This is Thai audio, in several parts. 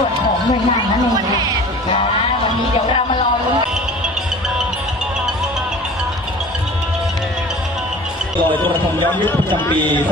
ส่วนของหน่วยงานนั่นเองนะวันนี้เดี๋ยวเรามารอลุ้นลอยกระทงย้อนยุคประจำปี 2567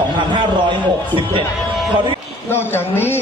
ขออนุญาตนอกจากนี้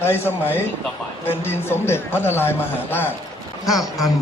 ในสมัยเป็นดินสมเด็จพระนารายณ์มหาราชภาพพัน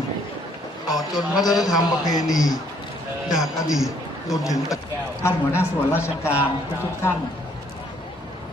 ต่อจนวัฒนธรรมประเพณีจากอดีตจนถึงปัจจุบันท่านหัวหน้าส่วนราชการทุกๆท่าน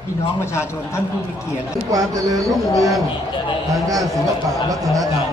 พี่น้องประชาชนท่านผู้มีเกียรติถึงความเจริญรุ่งเรืองทางด้านศิลปะวัฒนธรรม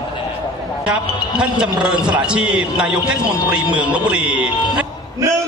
ครับ ท่านจำเริญสละชีพ นายกเทศมนตรีเมืองลบบุรีหนึ่ง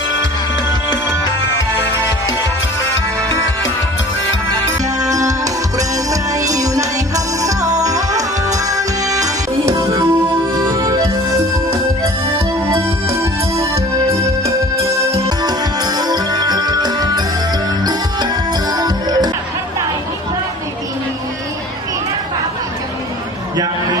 ยังมี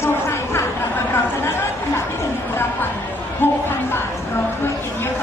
โชว์ชัยค่ะรางวัลรองชนเลิศอันดับที่หนึ่งรางวัล6,000 บาทพร้อมด้วยเกียรติยศ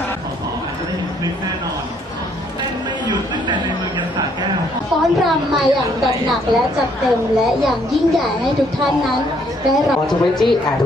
ฟ้อนรำมาอย่างจัดหนักและจัดเต็มและอย่างยิ่งใหญ่ให้ทุกท่านนั้น ได้รับ on 20 and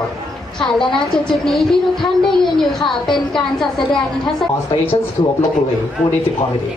24ค่ะและณจุดจุดๆนี้ที่ทุกท่านได้ยืนอยู่ค่ะ เป็นการจัดแสดงนิทรรศการ on Station School of Lopburi Unitive Quality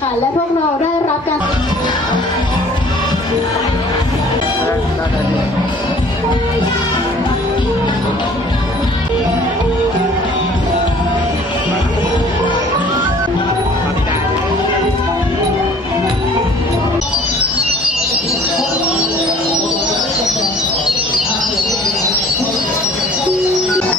ค่ะและพวกเราได้รับการเสี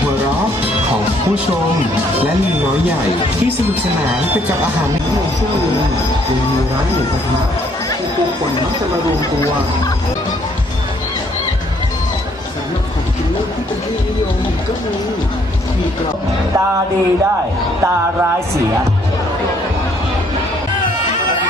หัวเราะของผู้ชม และลิงน้อยใหญ่ที่สนุกสนานไปกับอาหารในช่วงนึงยังมีร้านหมูกระทะที่ผู้คนมักจะมารวมตัวสำหรับของกินเล่นที่เป็นที่นิยมก็มีมีกรอบตาดีได้ ตาร้ายเสีย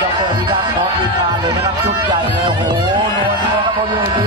ดอกเตอรพิทักษ์พร้อมทีมงานเลยนะครับชุดใหญ่เลยโอ้โหนัวเนียครับบนเวที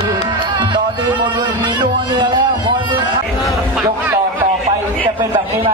ตอนนี้บนเวทีนัวเนียแล้ว ยกต่อต่อไปจะเป็นแบบนี้ไหม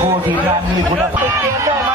ผู้ทีมงานมีคุณภาพเกมได้ไหม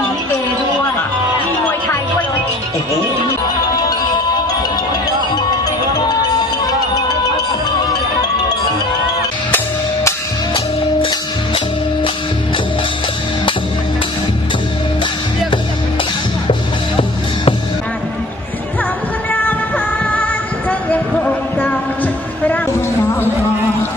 มีลิเกด้วย มีมวยไทยด้วยสิโอ้โห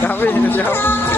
ครับพี่ครับ